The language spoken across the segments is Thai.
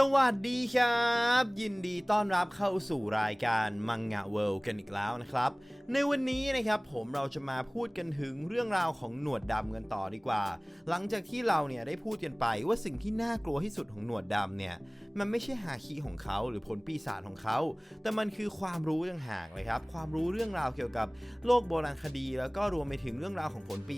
สวัสดีครับ ยินดีต้อนรับเข้าสู่รายการมังงะเวิลด์กันอีกแล้วนะครับ ในวันนี้นะครับผมเราจะมาพูดกันถึงเรื่องราวของหนวดดำกันต่อดีกว่า หลังจากที่เราเนี่ยได้พูดกันไปว่าสิ่งที่น่ากลัวที่สุดของหนวดดำเนี่ย มันไม่ใช่หาคีของเขาหรือผลปีศาจของเขา แต่มันคือความรู้ต่างหากเลยครับ ความรู้เรื่องราวเกี่ยวกับโลกโบราณคดี แล้วก็รวมไปถึงเรื่องราวของผลปี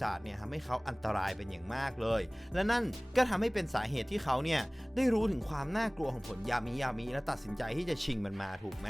ศาจเนี่ยทำให้เขาอันตรายเป็นอย่างมากเลย และนั่นก็ทำให้เป็นสาเหตุที่เขาเนี่ยได้รู้ถึงความน่ากลัวของผลยามิยามิและตัดสินใจที่จะชิงมันมาถูกไหม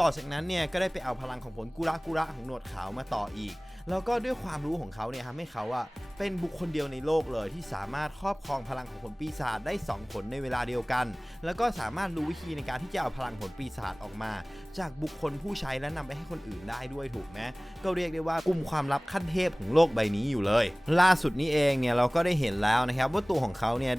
ต่อจากนั้นเนี่ยก็ได้ไปเอาพลังของผลกุระกุระของหนวดขาวมาต่ออีก แล้วก็ด้วยความรู้ของเขาเนี่ยทำให้เขาอะ เป็นบุคคลเดียวในโลกเลยที่สามารถครอบครองพลังของผลปีศาจได้ 2 ผลในเวลาเดียวกัน แล้วก็สามารถรู้วิธีในการที่จะเอาพลังผลปีศาจออกมา จากบุคคลผู้ใช้และนำไปให้คนอื่นได้ด้วยถูกไหมก็เรียกได้ว่ากลุ่มความลับขั้นเทพของโลกใบนี้อยู่เลย ล่าสุดนี้เองเนี่ยเราก็ได้เห็นแล้วนะครับว่าตัวของเขาเนี่ย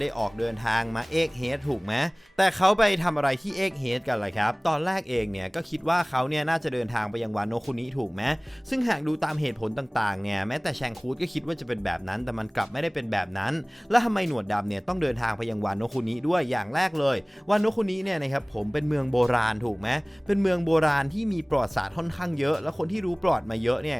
ได้ออกเดินทางมาเอกเฮดถูกไหมแต่เขาไปทำอะไรที่เอกเฮดกันล่ะครับ ตอนแรกเองเนี่ยก็คิดว่าเขาเนี่ยน่าจะเดินทางไปยังวานโนคุนิถูกไหมซึ่งหากดูตามเหตุผลต่างๆเนี่ยแม้แต่แชงคูดก็คิดว่าจะเป็นแบบนั้นแต่มันกลับไม่ได้เป็นแบบนั้น แล้วทำไมหนวดดำเนี่ยต้องเดินทางไปยังวานโนคุนิด้วยอย่างแรกเลย วานโนคุนิเนี่ยนะครับผมเป็นเมืองโบราณถูกไหมเป็นเมืองโบราณที่มีประวัติศาสตร์ค่อนข้างเยอะ แล้วคนที่รู้ประวัติมาเยอะเนี่ย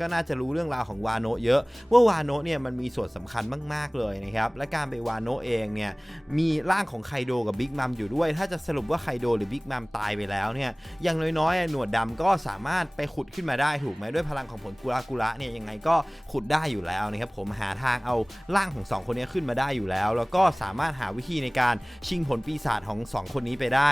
ก็น่าจะรู้เรื่องราวของวานโนเยอะ ว่าวานโนเนี่ยมันมีส่วนสำคัญมาก ๆเลยนะครับและการไปวานโนเองเนี่ยมีร่างของไคโดกับบิ๊กมัมอยู่ด้วย ถ้าจะสรุปว่าไคโดหรือบิ๊กมัมตายไปแล้วเนี่ยอย่างน้อยๆหนวดดำก็สามารถไปขุดขึ้นมาได้ถูกไหมด้วยพลังของผลกุระกุระเนี่ยยังไงก็ขุดได้อยู่แล้วนะครับผมหาทางเอาร่างของสองคนนี้ขึ้นมาได้อยู่แล้ว แล้วก็สามารถหาวิธีในการชิงผลปีศาจของสองคนนี้ไปได้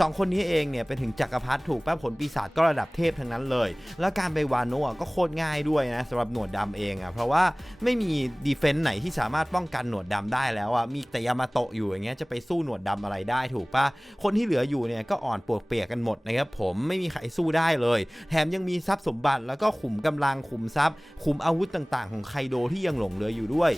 สองคนนี้เองเนี่ยเป็นถึงจักรพรรดิถูกแป่ะผลปีศาจก็ระดับเทพทั้งนั้นเลย แล้วการไปวานโนะก็โคตรง่ายด้วยนะสำหรับหนวดดำเองอะเพราะว่าไม่มีดีเฟนต์ไหนที่สามารถป้องกันหนวดดำได้แล้วอะมีแต่ยามาโตะอยู่อย่างเงี้ยจะไปสู้หนวดดำอะไรได้ถูกปะคนที่เหลืออยู่เนี่ยก็อ่อนปวกเปียกกันหมดนะครับผมไม่มีใครสู้ได้เลย แถมยังมีทรัพย์สมบัติแล้วก็ขุมกำลังขุมทรัพย์ขุมอาวุธต่าง ๆ ของไคโดที่ยังหลงเหลืออยู่ด้วย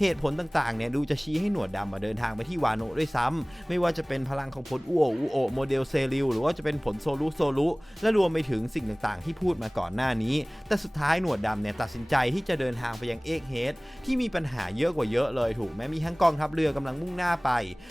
เหตุผลต่างๆเนี่ยดูจะชี้ให้หนวดดำมาเดินทางไปที่วาโนะด้วยซ้ำไม่ว่าจะเป็นพลังของผลอุโออุโอโมเดลเซริลหรือว่าจะเป็นผลโซลุโซลุและรวมไปถึงสิ่งต่างๆ ที่พูดมาก่อนหน้านี้ แต่สุดท้ายหนวดดำเนี่ยตัดสินใจที่จะเดินทางไปยังเอกเฮดที่มีปัญหาเยอะกว่าเยอะเลยถูกไหมมีทั้งกองทัพเรือกำลังมุ่งหน้าไป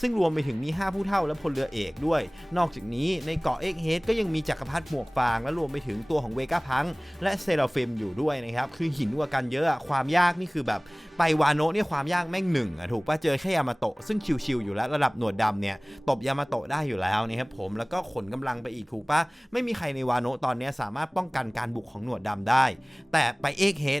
ซึ่งรวมไปถึงมี 5 ผู้เท่าและพลเรือเอกด้วย นอกจากนี้ในเกาะเอกเฮดก็ยังมีจักรพรรดิหมวกฟาง และรวมไปถึงตัวของเวก้าพังและเซราฟิมอยู่ด้วยนะครับคือหินกว่ากันเยอะความยากนี่คือแบบไปวาโนะเนี่ยความยากแม่งหนึ่งอะถูกป่ะเจอแค่ยามาโตะซึ่งชิวๆอยู่แล้วระดับหนวดดำเนี่ยตบยามาโตะได้อยู่แล้วนะครับผมแล้วก็ขนกำลังไปอีกถูกป่ะไม่มีใครในวาโนะตอนนี้สามารถป้องกันการบุกของหนวดดำได้ แต่ไปเอกเฮด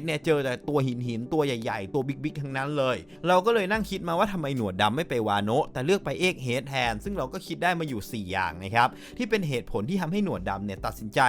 เนี่ยเจอแต่ตัวหินหินตัวใหญ่ๆ ตัวบิ๊กๆทั้งนั้นเลย เราก็เลยนั่งคิดมาว่าทำไมหนวดดำไม่ไปวาโนะแต่เลือกไปเอกเฮดแทน ซึ่งเราก็คิดได้มาอยู่ 4 อย่างนะครับที่เป็นเหตุผลที่ทำให้หนวดดำเนี่ยตัดสินใจ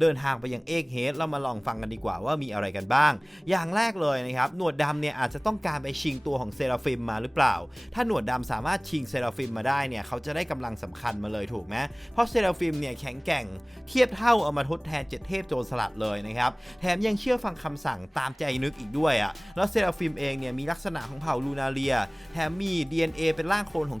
เดินทางไปยังเอกเฮดเรามาลองฟังกันดีกว่าว่ามีอะไรกันบ้าง อย่างแรกเลยนะครับหนวดดำเนี่ยอาจจะต้องการไปชิงตัวของเซราฟิมมาหรือเปล่า ถ้าหนวดดำสามารถชิงเซราฟิมมาได้เนี่ยเขาจะได้กำลังสำคัญมาเลยถูกไหมเพราะเซราฟิมเนี่ยแข็งแกร่งเทียบเท่าเอามาทดแทนเจ็ดเทพโจรสลัดเลยนะครับแถมยังเชื่อฟังคำสั่งตามใจนึกอีกด้วยอะ่ะแล้วเซราฟิมเองเนี่ยมีลักษณะของเผ่าลูนาเรียแถมมี DNA เป็นร่างโคลนของ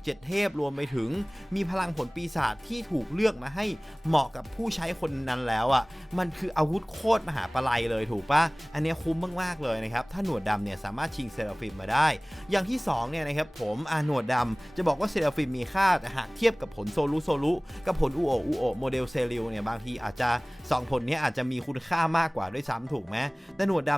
เจ็ดเทพรวมไปถึง มีพลังผลปีศาจที่ถูกเลือกมาให้เหมาะกับผู้ใช้คนนั้นแล้วอะ่ะมันคืออาวุธโคตรมหาปลัยเลยถูกปะอันนี้คุ้มมากๆเลยนะครับถ้าหนวดดำเนี่ยสามารถชิงเซราฟิมมาได้ อย่างที่2เนี่ยนะครับผมอาหนวดดำจะบอกว่าเซราฟิมมีค่าแต่หากเทียบกับผลโซลุโซลุกับผลอุโออุโอโมเดลเซริลเนี่ยบางทีอาจจะ 2 ผลนี้อาจจะมีคุณค่ามากกว่าด้วยซ้ำถูกไหมแต่หนวดด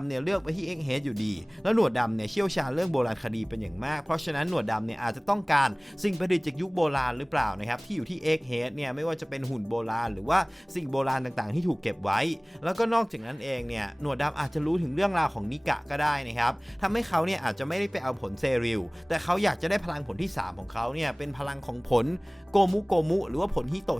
ำเนี่ยเลือกไปที่เอ็กเฮดอยู่ดี แล้วหนวดดำเนี่ยเชี่ยวชาญเรื่องโบราณคดีเป็นอย่างมาก เพราะฉะนั้นหนวดดำเนี่ยอาจจะต้องการสิ่งประดิษฐ์จากยุคโบราณหรือเปล่านะครับที่อยู่ที่เอ็กเฮดเนี่ยไม่ว่าจะเป็นหุ่นโบราณ หรือว่าสิ่งโบราณต่างๆ ที่ถูกเก็บไว้ แล้วก็นอกจากนั้นเองเนี่ยหนวดดำอาจจะรู้ถึงเรื่องราวของนิกะก็ได้นะครับทำให้เขาเนี่ยอาจจะไม่ได้ไปเอาผลเซริลแต่เขาอยากจะได้พลังผลที่ 3 ของเขาเนี่ยเป็นพลังของผลโกมุโกมุ หรือว่าผลฮิโต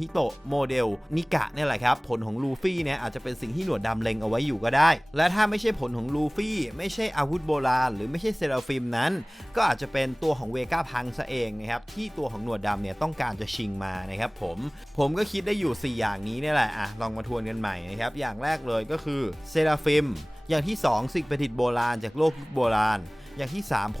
ฮิโตโมเดลนิกะเนี่ยแหละครับ ผลของลูฟี่เนี่ยอาจจะเป็นสิ่งที่หนวดดำเล็งเอาไว้อยู่ก็ได้ และถ้าไม่ใช่ผลของลูฟี่ ไม่ใช่อาวุธโบราณ หรือไม่ใช่เซราฟิมนั้น ก็อาจจะเป็นตัวของเวก้าพังซะเองนะครับที่ตัวของหนวดดำเนี่ยต้องการจะชิงมานะครับผมผมก็คิดได้อยู่ 4 อย่างนี้เนี่ยแหละอะลองมาทวนกันใหม่นะครับอย่างแรกเลยก็คือเซราฟิมอย่างที่2สิ่งประดิษฐ์โบราณจากโลกยุคโบราณ อย่างที่ 3 ผ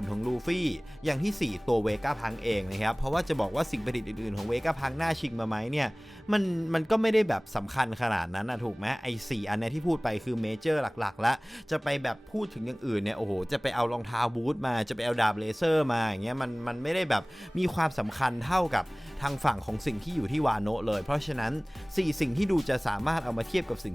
ลของลูฟี่ อย่างทีสี่ 4 ตัวเวก้าพังเองนะครับ เพราะว่าจะบอกว่าสิ่งประดิษฐ์อื่นๆของเวก้าพังหน่าชิงมาไหมเนี่ย มันมันก็ไม่ได้แบบสำคัญขนาดนั้นนะถูกไหมไอ้สอันเนี้ยที่พูดไปคือเมเจอร์หลักๆ แล้วจะไปแบบพูดถึงอย่างอื่นเนี่ยโอ้โหจะไปเอารองเท้าบูทมาจะไปเอาดาบเลเซอร์มาอย่างเงี้ยมันมันไม่ได้แบบมีความสำคัญเท่ากับทางฝั่งของสิ่งที่อยู่ที่วานโนะเลย เพราะฉะนั้น 4 สิ่งที่ดูจะสามารถเอามาเทียบกับสิ่ง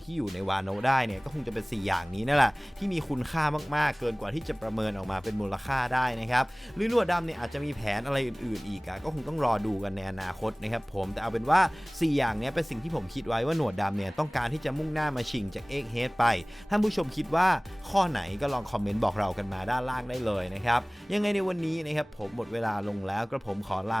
ที่อยู่ในวานโนะได้เนี่ยก็คงจะเป็น 4 อย่างนี้นั่นแหละที่มีคุณค่ามากๆ เกินกว่าที่จะประเมินออกมาเป็นมูลค่าได้นะครับหรือลวดดำเนี่ยอาจจะมีแผนอะไรอื่นๆ อีกอะก็คงต้องรอดูกันในอนาคตนะครับผมแต่เอาเป็นว่า 4 อย่างเนี้ยเป็นสิ่งที่ผมคิดไว้ว่าหนวดดำเนี่ยต้องการที่จะมุ่งหน้ามาชิงจากเอ็กเฮดไปท่านผู้ชมคิดว่าข้อไหนก็ลองคอมเมนต์บอกเรากันมาด้านล่างได้เลยนะครับยังไงในวันนี้นะครับผมหมดเวลาลงแล้วกระผมขอลา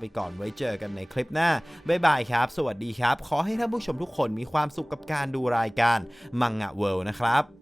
ไปก่อนไว้เจอกันในคลิปหน้าบ๊ายบายครับ สวัสดีครับ ขอให้ท่านผู้ชมทุกคนมีความสุขกับการดูรายการมังงะเวิลด์นะครับ